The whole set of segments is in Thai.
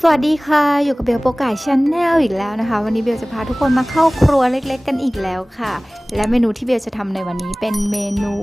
สวัสดีค่ะ อยู่กับเบลโปกายชาแนลอีกแล้วนะคะ วันนี้เบลจะพาทุกคนมาเข้าครัวเล็ก ๆ กันอีกแล้วค่ะ และเมนูที่เบลจะทำในวันนี้เป็นเมนู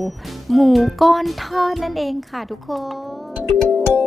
หมูก้อนทอดนั่นเองค่ะทุกคน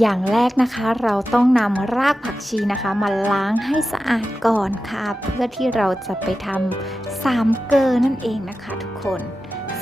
อย่างแรกนะคะเราต้องนำรากผักชีนะคะ มาล้างให้สะอาดก่อนค่ะ เพื่อที่เราจะไปทำสามเกลอนั่นเองนะคะ ทุกคน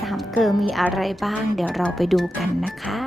สามเกลอมีอะไรบ้าง เดี๋ยวเราไปดูกันนะคะ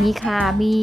นี่ค่ะมี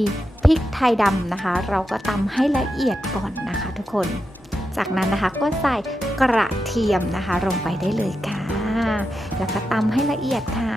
พริกไทยดำนะคะ เราก็ตำให้ละเอียดก่อนนะคะ ทุกคน จากนั้นนะคะก็ใส่กระเทียมนะคะ ลงไปได้เลยค่ะ แล้วก็ตำให้ละเอียดค่ะ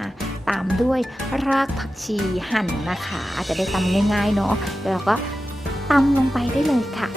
ตามด้วยรากผักชีหั่นนะคะ อาจจะได้ตำง่ายๆเนาะแล้วก็ตำลงไปได้เลยค่ะ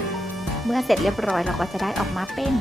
เมื่อเสร็จเรียบร้อยเราก็จะได้ออกมาเป็น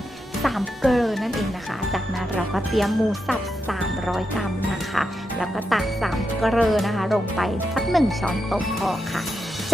สามเกลอนั่นเองนะคะ จากนั้นเราก็เตรียมหมูสับ 300 กรัมนะคะ แล้วก็ตักสามเกลอนะคะ ลงไปสักหนึ่งช้อนโต๊ะพอค่ะ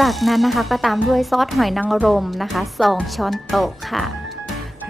จากนั้นนะคะก็ตามด้วยซอสหอยนางรมนะคะ 2 ช้อนโต๊ะค่ะ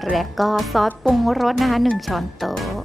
และก็ซอสปรุงรสนะคะ 1 ช้อนโต๊ะ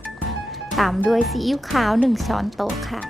ตามด้วยซีอิ๊วขาว 1 ช้อนโต๊ะค่ะ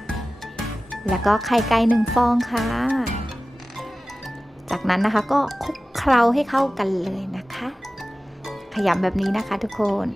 แล้วก็ไข่ไก่หนึ่งฟองค่ะ จากนั้นนะคะก็คลุกเคล้าให้เข้ากันเลยนะคะ ขยำแบบนี้นะคะทุกคน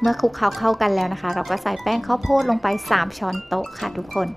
เมื่อคลุกเคล้าเข้ากันแล้วนะคะ เราก็ใส่แป้งข้าวโพดลงไป 3 ช้อนโต๊ะค่ะทุกคน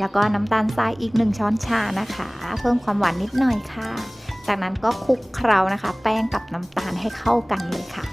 แล้วก็น้ำตาลทรายอีก 1 ช้อนชานะคะ เพิ่มความหวานนิดหน่อยค่ะ จากนั้นก็คลุกเคล้านะคะ แป้งกับน้ำตาลให้เข้ากันเลยค่ะ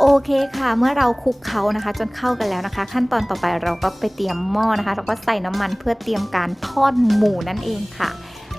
โอเคค่ะ เมื่อเราคลุกเคล้านะคะ จนเข้ากันแล้วนะคะ ขั้นตอนต่อไปเราก็ไปเตรียมหม้อนะคะ เราก็ใส่น้ำมันเพื่อเตรียมการทอดหมูนั่นเองค่ะ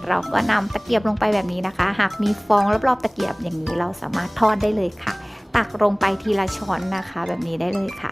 เราก็นำตะเกียบลงไปแบบนี้นะคะ หากมีฟองรอบๆตะเกียบอย่างนี้เราสามารถทอดได้เลยค่ะ ตักลงไปทีละช้อนนะคะ แบบนี้ได้เลยค่ะ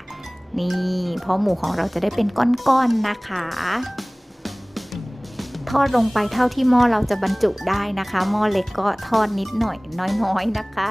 นี่เพราะหมูของเราจะได้เป็นก้อนๆนะคะทอดลงไปเท่าที่หม้อเราจะบรรจุได้นะคะ หม้อเล็กก็ทอดนิดหน่อยน้อยๆนะคะ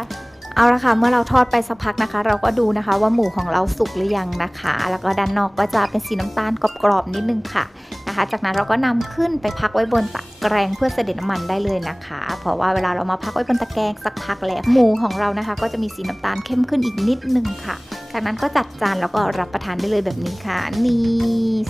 เอาละค่ะเมื่อเราทอดไปสักพักนะคะ เราก็ดูนะคะว่าหมูของเราสุกหรือยังนะคะ แล้วก็ด้านนอกก็จะเป็นสีน้ำตาลกรอบๆนิดนึงค่ะนะคะ จากนั้นเราก็นำขึ้นไปพักไว้บนตะแกรงเพื่อเสด็จน้ำมันได้เลยนะคะ เพราะว่าเวลาเรามาพักไว้บนตะแกรงสักพักแล้วหมูของเรานะคะ ก็จะมีสีน้ำตาลเข้มขึ้นอีกนิดนึงค่ะ จากนั้นก็จัดจานแล้วก็รับประทานได้เลยแบบนี้ค่ะ นี่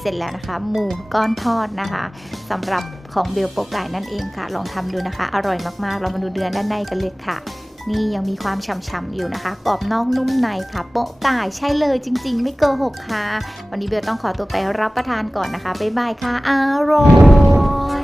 เสร็จแล้วนะคะ หมูก้อนทอดนะคะสำหรับของเบลโปไก่นั่นเองค่ะ ลองทำดูนะคะ อร่อยมากๆ เรามาดูเดือนด้านในกันเลยค่ะ นี่ยังมีความฉ่ำๆอยู่นะคะกรอบนอกนุ่มในค่ะโปะก่ายใช่เลยจริง ๆ ไม่เกินหกค่ะ วันนี้เบลต้องขอตัวไปรับประทานก่อนนะคะบ๊ายบายค่ะอร่อย